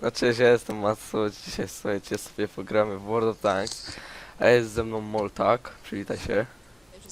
No cześć, ja jestem Matsu, dzisiaj słuchajcie sobie pogramy w World of Tanks, a jest ze mną Moltak, przywitaj się,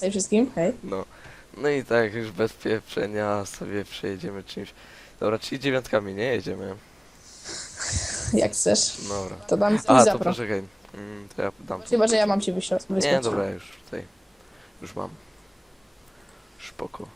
Hej wszystkim, hej. no. No i tak już bez pieprzenia sobie przejedziemy czymś. Dobra, czyli dziewiątkami nie jedziemy. Jak chcesz. Dobra. To dam A, to zapro. poczekaj. Mm, to ja dam. Chyba, że ja mam ci wyśle- wysłać. Nie, dobra, już tutaj. Już mam. Spoko.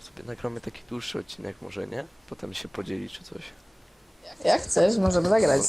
Sobie nagramy taki dłuższy odcinek może, nie? Potem się podzieli czy coś. Jak chcesz, możemy zagrać.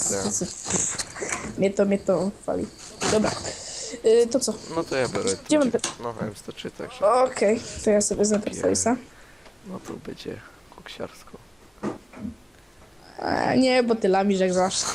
Mnie to, mnie to fali. Dobra. Y, to co? No to ja biorę. Gdzie mam te- No, M103, także. Okej, to ja sobie wezmę Face'a. No to będzie koksiarsko. A nie, bo ty lamisz jak zawsze.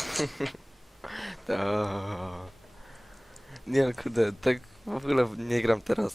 Ta. Nie no kurde, tak w ogóle nie gram teraz.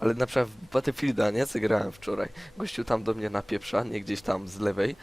Ale na przykład w Battlefielda, nie? Co grałem wczoraj. Gościu tam do mnie napieprza, nie gdzieś tam z lewej.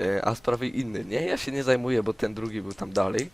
E, A z prawej inny, nie? Ja się nie zajmuję, bo ten drugi był tam dalej.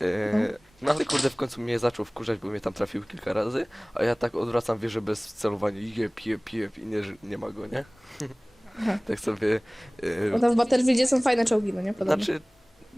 E, No ale kurde w końcu mnie zaczął wkurzać, bo mnie tam trafił kilka razy, a ja tak odwracam wieżę bez celowania i jeb, jeb, jeb i nie, nie ma go, nie? Tak sobie... e, Bo tam w Battlefieldzie są fajne czołgi, no nie? Podobnie. znaczy,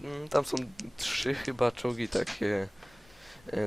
mm, tam są trzy chyba czołgi takie,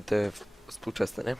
te współczesne, nie?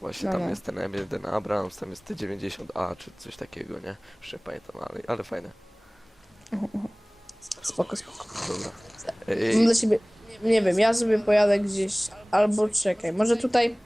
Właśnie No, tam no. jest ten M1 Abrams, tam jest T90A czy coś takiego, nie? Nie pamiętam, ale, ale fajne. Spoko, spoko. Dobra. Ej, dla ciebie, nie wiem, ja sobie pojadę gdzieś, albo czekaj, może tutaj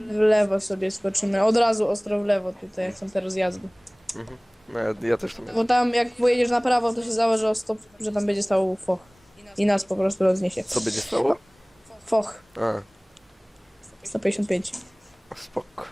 w lewo sobie skoczymy, od razu ostro w lewo tutaj, jak są te rozjazdy. mhm. no, ja, ja też tam Bo tam jak pojedziesz na prawo, to się założy o stop, że tam będzie stał foch. I nas po prostu rozniesie. Co będzie stało? Foch, A, 155. spoko.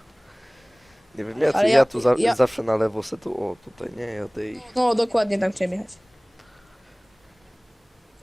Nie wiem, ja, Ale ja, ja- tu za, ja- zawsze na lewo se tu, o tutaj nie jadę i... No dokładnie tam chciałem jechać.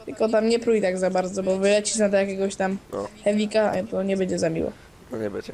Tylko tam nie prój tak za bardzo, bo wylecisz na do jakiegoś tam No, heavika, a to nie będzie za miło. no nie będzie.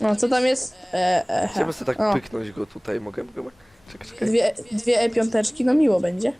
No, co tam jest? E, e. Chciałbym sobie tak O. pyknąć go tutaj, mogę? mogę? Czekaj, czekaj. Dwie, dwie E5, no miło będzie.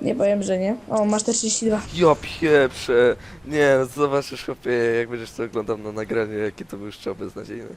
Nie powiem, że nie. O, masz też 32. Ja pieprzę! Nie, zobaczysz chłopie, jak będziesz to oglądał na nagraniu, jaki to był szczał beznadziejny.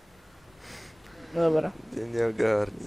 Dobra. Nie, nie ogarniesz.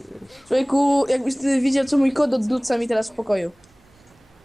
Człowieku, jakbyś ty widział, co mój kod odduca mi teraz w pokoju.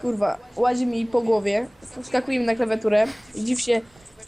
Kurwa, łazi mi po głowie, wskakuje mi na klawiaturę i dziw się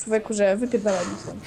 człowieku, że wypierdala mi stąd.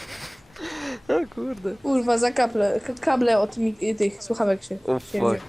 O kurde. Kurwa, za kable, kable od mi, tych słuchawek się, O się fuck.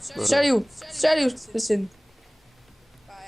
Strzelił! Strzelił, syn.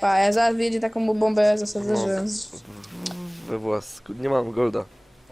Pa, ja zaraz wyjedzie taką bombę, zasadzę, No. że... We własku. Nie mam golda.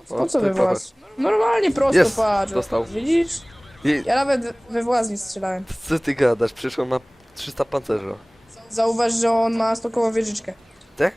Po co we włas? Normalnie prosto Jest, patrz. dostał. Widzisz? I, Ja nawet we włas nie strzelałem. co ty gadasz? Przecież on ma 300 pancerza. Zauważ, że on ma stokową wieżyczkę. Tak?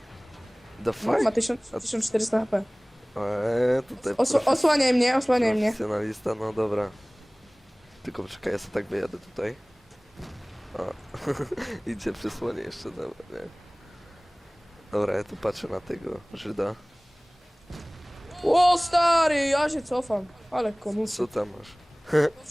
The No, fuck? ma 1000, 1400 HP. Eee, tutaj Osu, osłaniaj mnie, osłaniaj mnie. profesjonalista, no dobra. Tylko czekaj, ja sobie tak wyjadę tutaj. O, idzie przysłonie jeszcze, dobra, nie? Dobra, ja tu patrzę na tego Żyda. O stary, ja się cofam. Ale konusy. Co tam masz?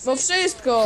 No wszystko!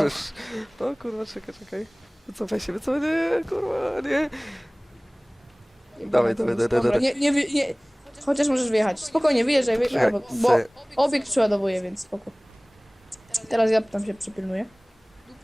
O kurwa, czekaj, czekaj. Wycofaj się, wycofaj, nie, kurwa, nie. Dawaj, dawaj, dawaj, Dobra, dawaj. Nie, nie, wy- nie. Chociaż możesz wyjechać. Spokojnie, wyjeżdżaj, wyjeżdżaj, bo, bo se- obiekt przeładowuje, więc spoko. Teraz ja tam się przypilnuję.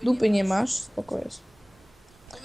Dupy nie masz, spoko jest.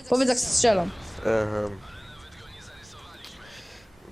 Powiedz jak strzelam. Ehem.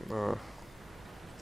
No.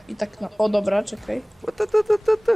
I tak no. O dobra, czekaj. Ta, ta, ta, ta, ta.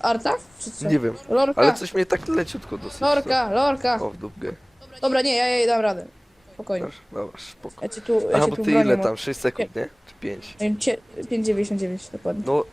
Arta? Czy co? Nie wiem, Lorka! ale coś mnie tak leciutko dosyć. Lorka, lorka! O, w dupkę. Dobra, nie, ja jej dam radę. Spokojnie. Dobra, dobra, spoko. Ja cię tu, ja Aha, cię bo tu ty bronię, ile tam? 6 sekund, nie? Czy 5? Ej, cie- 5,99 dokładnie. No.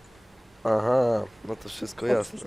Aha, no to wszystko jasne.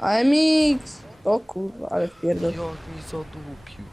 AMX! O kurwa, ale wpierdol. Jak mi zadupił.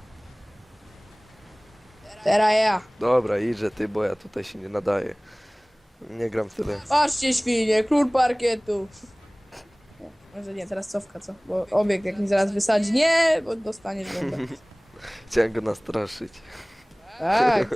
Teraz ja. Dobra, idźże ty, bo ja tutaj się nie nadaję. Nie gram tyle. Patrzcie świnie, król parkietu. Może nie, teraz cofka, co? Bo obiekt jak mi zaraz wysadzi. Nie, bo dostaniesz bombę. Chciałem go nastraszyć. Tak.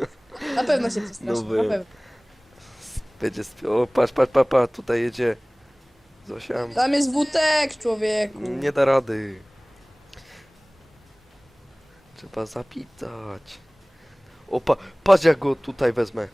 Na pewno się przestraszy, No na pewno. Będzie spi- O, patrz, patrz, patrz, patrz, tutaj jedzie. Zosia, Tam jest wutek, człowieku. nie da rady. Trzeba zapitać. O, pa, patrz jak go tutaj wezmę.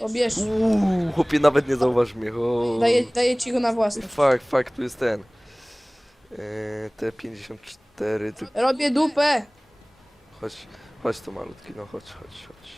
Obierz. Uuu, chłopie, nawet nie zauważ mnie. O. Daję, daję ci go na własność. Fakt, fakt, tu jest ten. Eee, T54, ty Robię dupę. chodź, Chodź tu malutki, no chodź, chodź, chodź.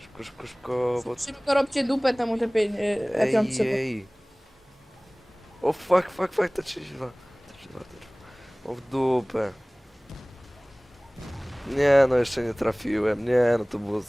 Szybko, szybko, szybko, bo... Szybko robcie dupę temu te pie- e, E5. ej. O fuck, fuck, fuck, te 32. Te 32, te 32. O w dupę. Nie, no jeszcze nie trafiłem. Nie, no to było...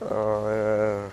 Z... O, je.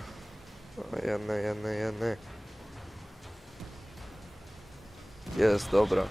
o jeny, jeny, jeny. Jest, dobra.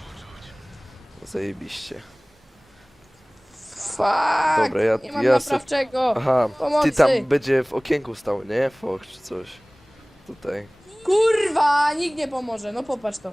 Zajebiście. Fuck! Dobra, ja- nie mam ja se- naprawczego. Aha, Pomocy. ty tam będzie w okienku stał, nie? Fox czy coś. Tutaj. Kurwa, nikt nie pomoże, no popatrz to.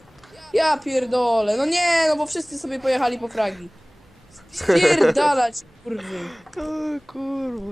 Ja pierdolę, no nie, no bo wszyscy sobie pojechali po fragi. Spierdalać, kurwy. O kurwa.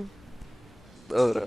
Dobra.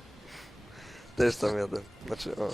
Też tam jadę. Znaczy, o.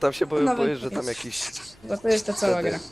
Tam się boję, Nawet boję że tam jakiś... Bo to jest ta cała gra.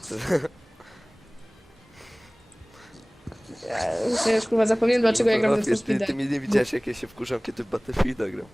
Ja już kurwa zapomniałem dlaczego ja gram No, w ten ty, ty, mnie nie widziałeś jak ja się wkurzam, kiedy w Battlefielda gram.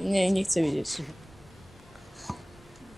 Nie, nie chcę wiedzieć.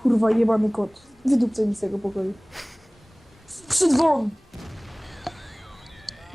Kurwa, jebany kot. Wydupcaj mi z tego pokoju. Przed won!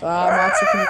A, macie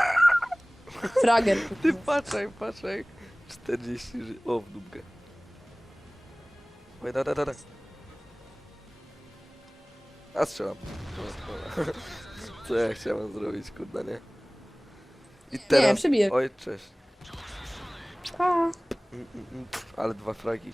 Frager. Ty patrzaj, patrzaj. 40 ży... O, w dupkę. Oj, da, da, da, da. A strzelam. Co ja chciałem zrobić, kurda, nie? I teraz... przebiję. Oj, cześć. A, Mm, mm, mm, Ale dwa fragi.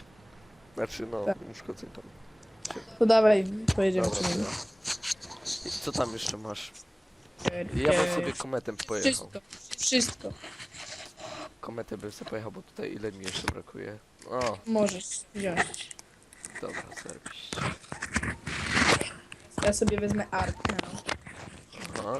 Znaczy, no, Tak. uszkodzeń tam. to dawaj, pojedziemy Dobra, przy nim. I co tam jeszcze masz? Ja bym sobie kometem pojechał. Wszystko, wszystko. Kometę bym sobie pojechał, bo tutaj ile mi jeszcze brakuje? O, Możesz wziąć. dobra. Ja sobie wezmę ark. No. Aha,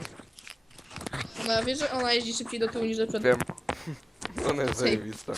Ona wie, że ona jeździ szybciej do tyłu niż do przodu. wiem. Ona jest zajebista.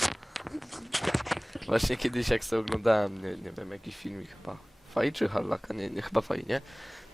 Właśnie kiedyś jak sobie oglądałem, nie, nie wiem, jakiś filmik chyba. Faj czy Harlaka? Nie, nie, chyba Faj, nie?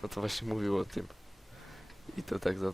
No to właśnie mówił o tym. I to tak za...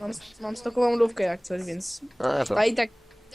Mam, mam stokową lówkę jak coś, więc... A, to, A i tak,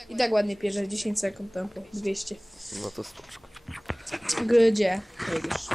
i tak ładnie pierze, 10 sekund tempo, 200. no to stłuczko. Gdzie jedziesz?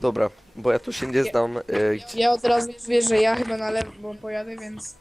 Dobra, bo ja tu się nie znam, e, gdzie... Ja od razu wiesz, że ja chyba na lewo pojadę, więc...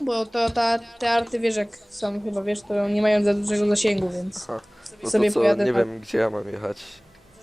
Bo to ta, te arty wiesz jak są chyba, wiesz, to nie mają za dużego zasięgu, więc Aha, no sobie to co, pojadę nie na- wiem gdzie ja mam jechać.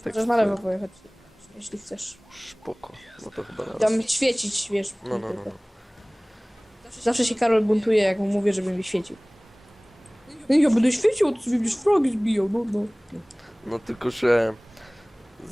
Tak możesz na lewo pojechać, jeśli chcesz. Spoko, no to chyba na Tam świecić, wiesz. No, no, no, no. Zawsze się Karol buntuje, jak mu mówię, żeby mi świecił. No ja będę świecił, to sobie będziesz fragi zbijał, no, no. No tylko, że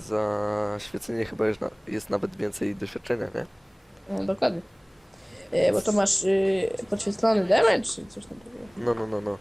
za świecenie chyba jest, na, jest nawet więcej doświadczenia, nie? No, dokładnie. E, bo to masz y, podświetlony damage, czy coś tam takiego. No, no, no, no.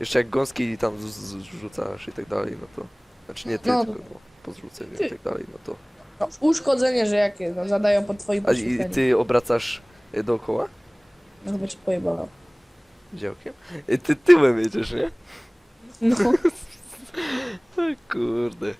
Jeszcze jak gąski tam z, z, rzucasz i tak dalej, no to... Znaczy nie ty, No, tylko no, po zrzuceniu ty. i tak dalej, no to... No, uszkodzenie, że jakie no, zadają pod twoim A i ty obracasz y, dookoła? No chyba ci pojebało. Działkiem? I ty tyłem jedziesz, nie? No, O kurde.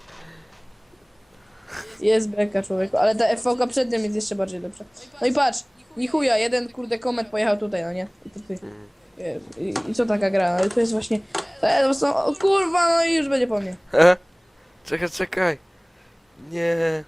jest beka człowieku, ale ta FVK przed nią jest jeszcze bardziej lepsza. No i patrz, ni chuja, jeden kurde komet pojechał tutaj, no nie? I, to ty. Mm. I, i, I co taka gra? No i to jest właśnie... To jest, są, o kurwa, no i już będzie po mnie. E? Czekaj, czekaj. Nie.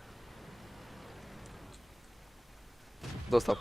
Dostał.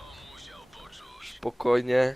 Spokojnie.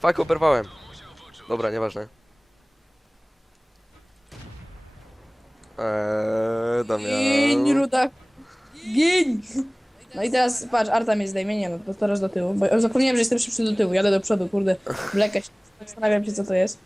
Fak, oberwałem. Dobra, nieważne. Eee, Giń, Damian. ruda. Giń! No i teraz, patrz, Arta mnie zdejmie, nie no, to teraz do tyłu, bo zapomniałem, że jestem szybszy do tyłu, jadę do przodu, kurde, wlekę się, zastanawiam się, co to jest.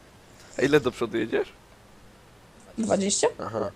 A ile do przodu jedziesz? 20? Aha,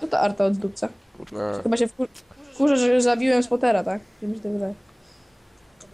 To ta Arta od dupca. kurna. Chyba się wkur- wkurzę, że zabiłem spotera, tak? Że mi się tak wydaje.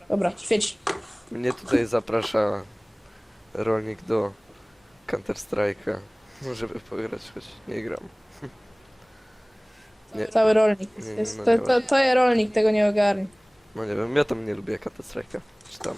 Dobra, świeć. Mnie tutaj zaprasza rolnik do Counter Strike'a, żeby pograć, choć nie gram. Nie, Cały rolnik. Nie, To, nie, jest, no to, nie to, to jest rolnik, tego nie ogarni. no nie wiem, ja tam nie lubię Counter Strike'a. Czy tam?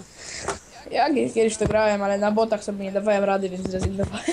Ja kie- kiedyś to grałem, ale na botach sobie nie dawałem rady, więc zrezygnowałem.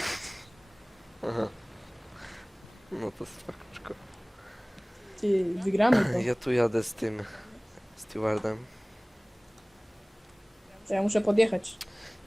Aha. No to spoko. Ty, wygramy to. Ja tu jadę z tym stewardem. To ja muszę podjechać.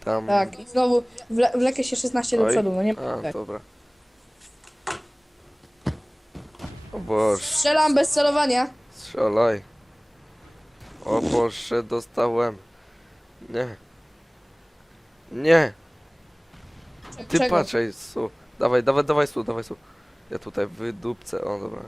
Tam. Tak, i znowu wle, wlekę się 16 do Oj. przodu, no nie A, tak. dobra. O Boże, Strzelam bez celowania. strzelaj. O Boże, dostałem. Nie. Nie. Ty Czego? patrzaj, su. Dawaj, dawaj, dawaj su, dawaj su. Ja tutaj wydupcę, o dobra.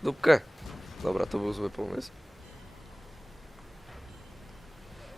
W dupkę. Dobra, to był zły pomysł.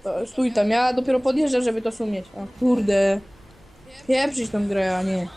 To Stój tam, ja dopiero podjeżdżam, żeby to sumieć. O kurde. Pieprzyć tą grę, a nie.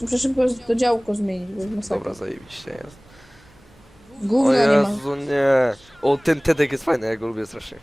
Muszę szybko to działko zmienić, bo jest masakra. Dobra, zajebiście jest. O nie ma. Jezu, nie. O, ten Tedek jest fajny, ja go lubię strasznie.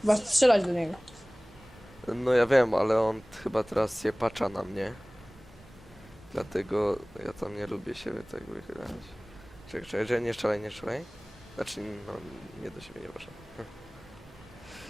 Chyba strzelać do niego. No ja wiem, ale on chyba teraz się pacza na mnie. Dlatego ja tam nie lubię siebie tak wychylać. Czekaj, czekaj, czekaj, nie strzelaj, nie strzelaj. Znaczy, no, nie do siebie, nie proszę.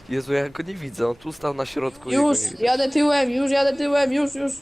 Jezu, ja go nie widzę, on tu stał na środku i ja go Już, nie widzę. jadę tyłem, już jadę tyłem, już, już.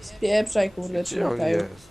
Spieprzaj, kurde, czy Gdzie on jest?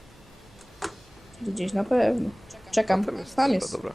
Gdzieś na pewno. Czekam, Tam jest, tam dobra, jest. dobra.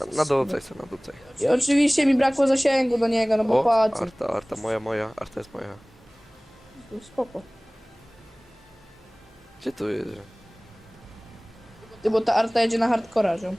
Na, na dole sobie, na dole. I oczywiście mi brakło zasięgu do niego, no bo O, patrz. Arta, Arta, moja, moja, Arta jest moja. Spoko. Gdzie tu jest? Ty, bo ta arta jedzie na hardcora, że.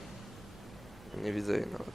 Nie widzę jej nawet.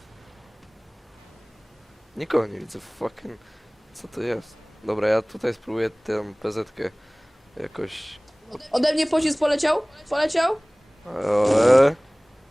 Nikogo nie widzę, fucking... Co to jest? Dobra, ja tutaj spróbuję tę PZ-kę jakoś... Ode mnie pocisk poleciał? Poleciał? Eee,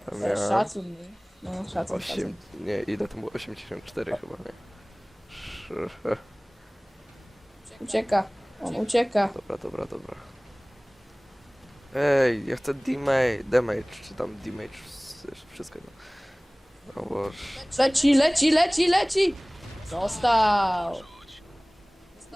tam miałem Szacun. nie? No, szacun, 8... szacun. Nie, ile to było? 84 chyba, nie? Sz- Ucieka. On ucieka. Dobra, dobra, dobra. Ej, ja chcę damage, damage, czy tam damage, wsz- wszystko jedno. O Boże. Leci, leci, leci, leci! Został.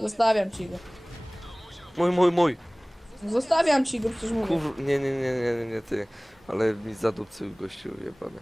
Zostawiam ci go. Mój, mój, mój! Zostawiam ci go, przecież mówię. Kur... Nie, nie, nie, nie, nie, nie, ty. Ale mi zadupcył gościu, jebany.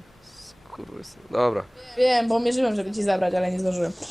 Skurwysyn. Dobra. Wiem, bo mierzyłem, żeby ci zabrać, ale nie zdążyłem.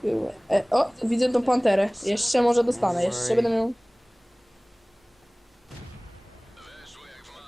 Kurwa. e, o, widzę tą panterę. Jeszcze może dostanę, jeszcze będę miał...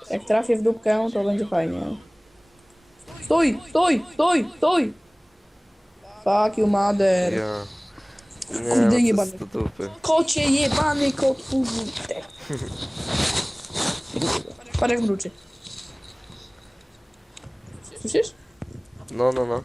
Jak trafię w dupkę, to będzie fajnie. Stój, stój, stój, stój! Fuck you, mother. Ja... Nie, Kurde, no to jebany. jest do dupy. Kocie jebany kot, kurde. Patrz jak mruczy. Słyszysz? No, no, no.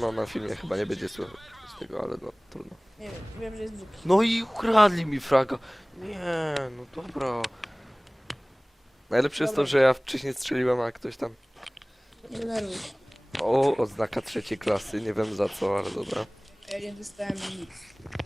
No, na filmie chyba nie będzie słychać z tego, ale no, trudno. Nie wiem, wiem, że jest brzydki. No i ukradli mi fraga. Nie, no dobra. Najlepsze jest to, że ja wcześniej strzeliłem, a ktoś tam... Nie denerwuj się. O, odznaka trzeciej klasy, nie wiem za co, ale dobra. Ja nie dostałem nic.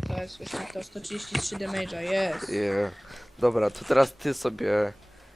To jest właśnie to 133 damage'a, jest. Yeah. Dobra, to teraz ty sobie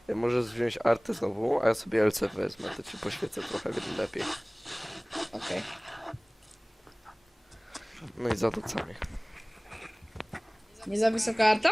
e, możesz wziąć artę znowu, a ja sobie LC wezmę, to ci poświecę trochę lepiej. Okej. No i zadocamy. Nie za wysoka arta?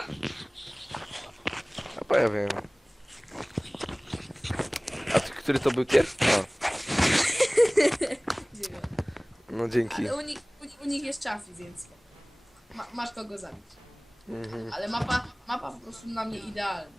A pojawię. A ty, który to był tier? A. No dzięki. Ale u nich, u, nich- u nich jest Chafi, więc ma, masz kogo zabić. Mhm. Ale mapa, mapa po prostu na mnie idealna.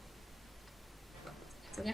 Co nie?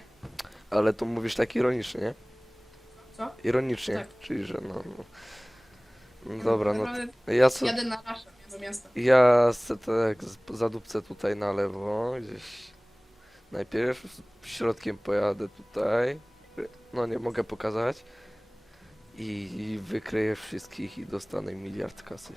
Ale to mówisz tak ironicznie, nie? Co? Ironicznie, Tak. czyli że no... no. no dobra, no Naprawdę ja co... Jadę na Rasha do miasta. Ja se tak z- zadupcę tutaj na lewo, gdzieś najpierw, środkiem pojadę tutaj, no nie mogę pokazać i, i wykryję wszystkich i dostanę miliard kasy.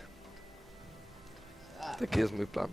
Tak. Taki jest mój plan.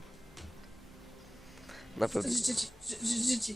Na pewno. Życzę ci, ży, ży, ci.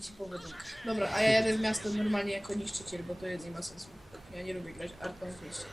Dobra, a ja jadę w miasto normalnie jako niszczyciel, bo to jest nie ma sensu. Ja nie lubię grać artą w mieście.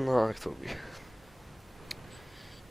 No, jak to mówi.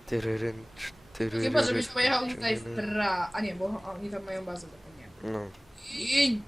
Tyryryn, cz- tyryryn, Chyba, żebyś pojechał tutaj w tyryryn. pra... A nie, bo oni tam mają bazę, zapomniałem. No, Iń!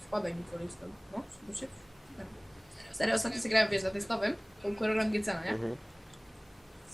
Wpadaj mi kolej stąd. No, się... Stary, ostatnio zagrałem, wiesz, na testowym, konkurorem GC, nie? mhm.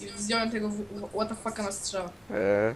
I zdjąłem tego w- w- what the fucka na strzała. Eee.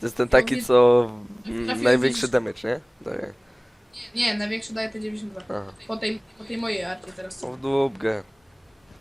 To jest ten taki, co mm, największy damage, nie? Daje. Nie, największy daje te 92. Aha. Po tej, po tej mojej arcie teraz. O w dupkę.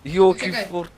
Joki Czekaj. fort.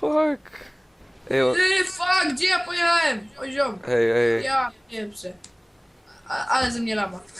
Fuck. Ej, o, Ty, fuck, gdzie ja pojechałem? Poziom. ej, ej. Ja pieprzę. A, ale ze mnie lama.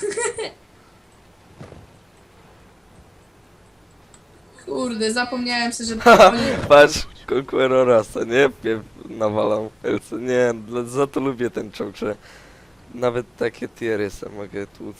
Kurde, zapomniałem sobie, że. Patrz, Conquerora, co nie? Pie- nawalam LC. Nie, dla- za to lubię ten czołg, że Nawet takie tiery se mogę tłuc.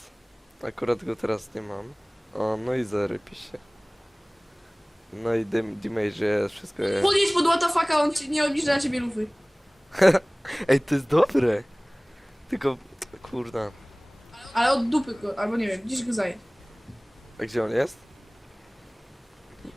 Akurat go teraz nie mam. O, no i zarypi się. No i dim- damage jest, wszystko jest. Podjedź pod WTF, on ci nie obniży na ciebie lufy. Ej, to jest dobre! Tylko, kurna. Ale od dupy go, albo nie wiem, gdzieś go zaje. A gdzie on jest?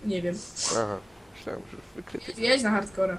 Nie wiem. Aha, myślałem, że już wykryty. Jedź na hardcora.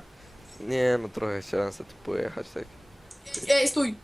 Nie, no trochę chciałem sobie tu pojechać, tak. Ej, stój!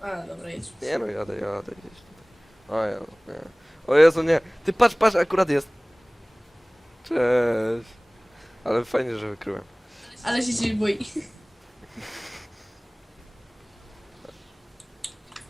A, dobra, jedź. Nie no, jadę, jadę gdzieś tutaj. O Jezu, nie. O Jezu, nie. Ty patrz, patrz, akurat jest. Cześć. Ale fajnie, że wykryłem. Ale się ciebie boi.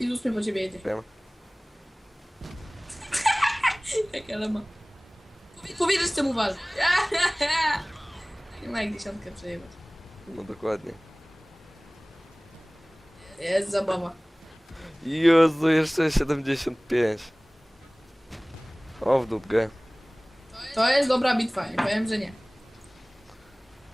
I ósmy po ciebie jedzie. Wiem. Jak lema. Powiedziesz, co mu waży. Nie ma jak dziesiątkę przejebać. No dokładnie. Jest zabawa. Jezu, jeszcze 75. O, w dupkę. To jest dobra bitwa, nie powiem, że nie.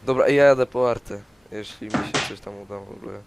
Dobra, ja jadę po artę. Jeśli mi się coś tam uda w ogóle.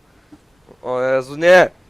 O Jezu, nie!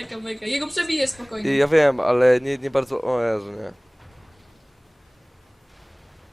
Jaka beka. Jego przebijesz spokojnie. Ja wiem, ale nie, nie bardzo... O Jezu, nie.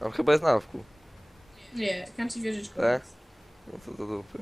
On chyba jest na awku. Nie, kanci wieżyczką. Tak? No to do dupy.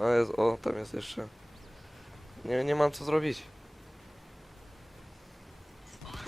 O jest, o, tam jest jeszcze. Nie, nie mam co zrobić.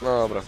No dobra.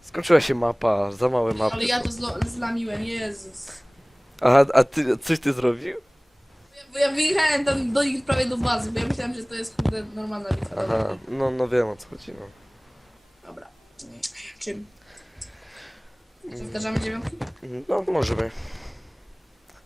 Skończyła się mapa, za małe mapy. Ale ja to zlo- zlamiłem, Jezus. A, a ty, coś ty zrobił? Bo ja wyjechałem tam do nich prawie do bazy, bo ja myślałem, że to jest kurde normalna bitwa. Aha, no, no wiem o co chodzi, no. Dobra. Czym? Powtarzamy dziewiątki? No, możemy.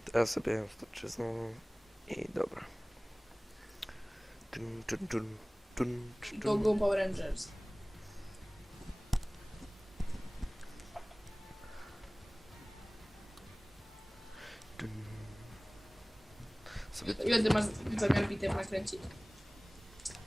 Teraz sobie wtoczę znowu. I dobra. Dun, dun, dun, dun, dun, Go, go Power Rangers. Sobie ty masz zamiar bitew nakręcić?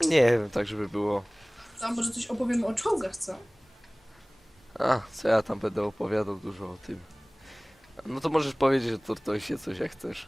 Nie wiem, tak żeby było. Tam może coś opowiemy o czołgach, co? A, co ja tam będę opowiadał dużo o tym. No to możesz powiedzieć, że to, to się coś jak chcesz.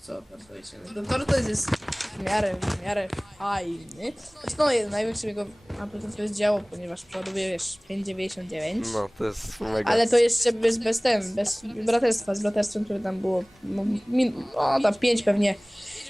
Co, powiecie? No jest w miarę, w miarę fajny. Znaczy, no, jest największym jego pewno to jest działo, ponieważ przoduje, wiesz, 5,99. No, to jest mega. Ale to jeszcze bez, bez ten, bez braterstwa, z braterstwem, które tam było, no, min, o tam 5 pewnie,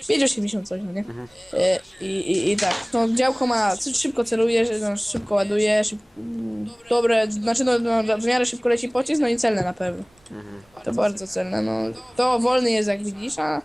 5,80 coś, no nie? Mhm. E, I, i, I tak, no działko ma, szybko celuje, no, szybko ładuje, szyb, mm, dobre, znaczy no, no w miarę szybko leci pocisk, no i celne na pewno. Mhm. To bardzo celne, no. To wolny jest jak widzisz, a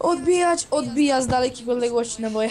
odbijać, odbija z dalekiej odległości naboje.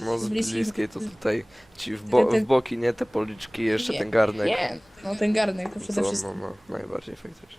No z bliskiej- bliskiej to tutaj ci w, bo, w boki, nie te policzki, jeszcze Nie, ten garnek. Nie, no ten garnek to przede Co, wszystkim. no, no, najbardziej faktycznie.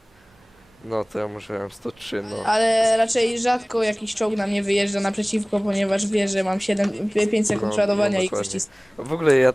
No to ja muszę miałem 103, no. Ale raczej rzadko jakiś czołg na mnie wyjeżdża naprzeciwko, ponieważ wie, że mam 7, 5 sekund No, przeładowania no, i dokładnie. przycisk. W ogóle ja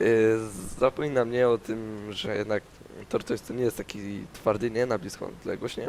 y, zapominam nie o tym, że jednak Tortoise to nie jest taki twardy, nie? Na bliską odległość, nie?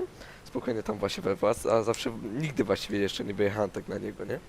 Spokojnie tam właśnie we was, a zawsze, nigdy właściwie jeszcze nie wyjechałem tak na niego, nie?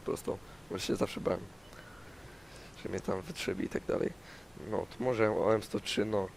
Po prostu, się zawsze bałem, że mnie tam wytrzebi i tak dalej. No, to może OM103, no,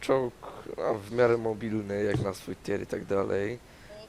czołg no, w miarę mobilny, jak na swój tier i tak dalej.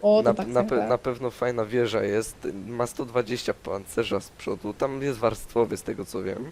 O, to Na, tak, na, pe, tak. na pewno fajna wieża jest, ma 120 pancerza z przodu, tam jest warstwowy z tego co wiem,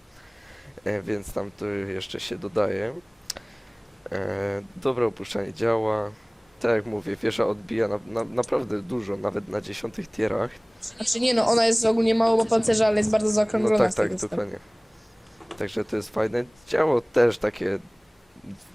e, więc tam to jeszcze się dodaje. E, dobre opuszczanie działa, tak jak mówię, wieża odbija na, na, naprawdę dużo, nawet na dziesiątych tierach. Znaczy nie no, ona jest ogólnie mało ma pancerza, ale jest bardzo No zaokrąglona tak, z tak, wstępu. dokładnie. Także to jest fajne. Działo też takie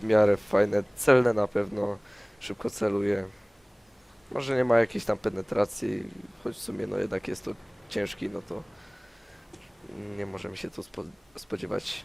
w miarę fajne, celne na pewno, szybko celuje. Może nie ma jakiejś tam penetracji, choć w sumie no jednak jest to ciężki, no to nie możemy się tu spo spodziewać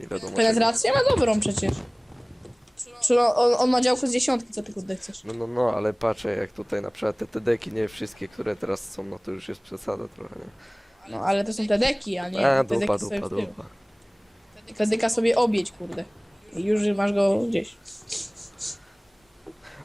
nie wiadomo. Penetrację ma dobrą przecież. On, on, ma działko z dziesiątki, co ty kurde chcesz? No, no, no, ale patrzę jak tutaj na przykład te TD-ki, nie wszystkie, które teraz są, no to już jest przesada trochę, nie? No ale to są te deki, a nie A, te dupa, deki sobie dupa, w tył. dupa. Te deka sobie obieć, kurde. I już masz go gdzieś.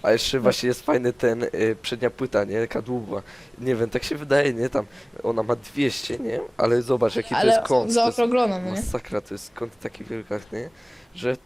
A jeszcze właśnie jest fajny ten y, przednia płyta, nie? Kadłuba. Nie wiem, tak się wydaje, nie? Tam ona ma 200, nie? Ale zobacz jaki to Ale jest kąt. To jest no nie? masakra, to jest kąt taki wielgachny, że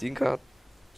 Dinka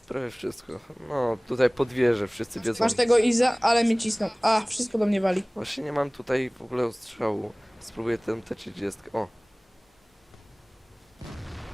prawie wszystko. No, tutaj pod wieżę wszyscy wiedzą. Masz tego Iza, ale mnie cisną. A, wszystko do mnie wali. Właśnie nie mam tutaj w ogóle ostrzału. Spróbuję tę T30. O.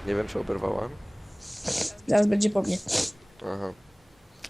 Nie wiem, czy oberwałam. Zaraz będzie po mnie. Aha.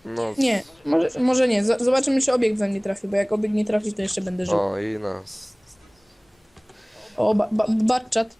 No. Nie, może, może nie. Z- Zobaczymy, czy obiekt we mnie trafi, bo jak obiekt nie trafi, to jeszcze będę żył. O, i nas. O, ba ba Batchat.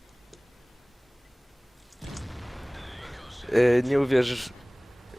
Yy, nie uwierzysz.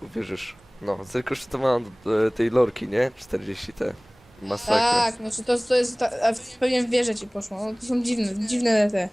Uwierzysz. No, zrekosztowałem e, tej lorki, nie? 40T. Masakra. Tak, znaczy to, to jest, ta, a w- wieżę ci poszło. No, to są dziwne, dziwne te.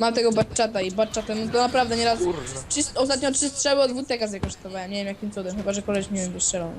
Mam tego Batchata i Batchata, no to naprawdę nieraz... Kurwa. Trzy, ostatnio trzy strzały od WTK zakosztowałem, nie wiem jakim cudem, chyba że koleś nie wiem wystrzelał.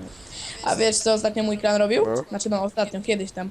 A wiesz co ostatnio mój klan robił? No. Znaczy no ostatnio, kiedyś tam.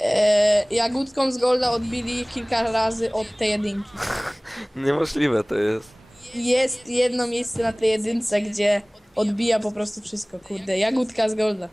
Eee, jagódką z Golda odbili kilka razy od tej jedynki. Niemożliwe to jest. Jest jedno miejsce na tej jedynce, gdzie odbija po prostu wszystko, kurde. Jagódka z Golda.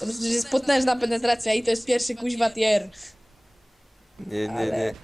To jest- jest potężna penetracja i to jest pierwszy kuźwa tier. Nie, nie, nie.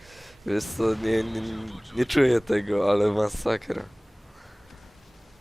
Wiesz co, nie, nie, nie czuję tego, ale masakra.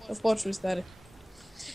To poczuj, stary.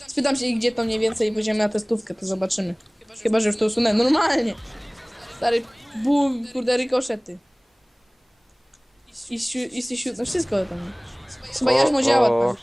Spytam się, gdzie to mniej więcej i pójdziemy na testówkę, to zobaczymy. Chyba, że już to usunę. Normalnie! Stary, bum, kurde, rykoszety. I siu, i siu, no wszystko tam. Chyba jarzmo działa. o.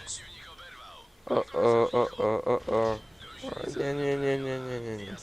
O, o, o, o, o, o. O, Nie, nie, nie, nie, nie, nie, nie.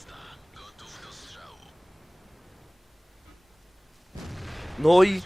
No i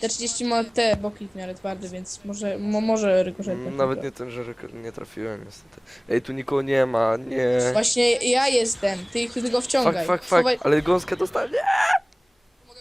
Te 30 ma te boki w miarę twarde, więc może, mo, może rykoszety. mm, nawet nie ten, że nie trafiłem niestety. Ej, tu nikogo nie ma, nie. Właśnie ja jestem, ty ich tylko wciągaj. fuck, fuck, Schowaj- ale gąskę dostałem, nie!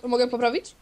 Mogę poprawić?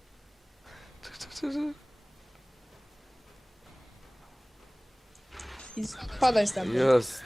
I spadaj tam. Jest.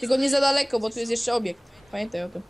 Tylko nie za daleko, bo tu jest jeszcze obiekt. Pamiętaj o tym.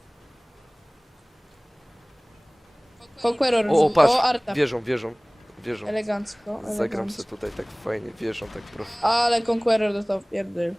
Conqueror. O, patrz, o Arta. wierzą, wierzą, wierzą. Elegancko, Zagram elegancko. sobie tutaj tak fajnie, wierzą, tak prosto. Ale Conqueror dostał pierdol.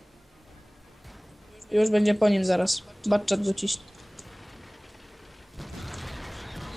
Już będzie po nim zaraz. Batchat go ciśnie.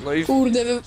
No i Kurde, wy...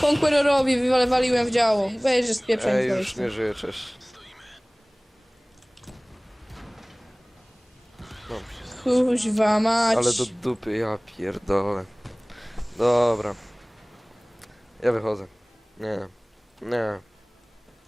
Conquerorowi wywaliłem w działo. Weź, że spieprzaj Ej, już nie żyję, cześć. No, Kuźwa mać. ale do dupy, ja pierdolę. Dobra. Ja wychodzę. Nie. Nie.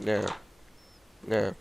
Nie. Nie.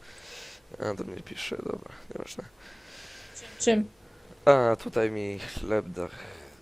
A do mnie pisze, dobra, nieważne. Czym? A, tutaj mi chleb dach.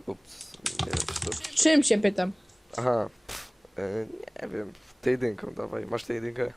Ups, nie wiem czy to... Czym się pytam? Aha, pff, e, nie wiem, tę jedynką dawaj, masz tę jedynkę?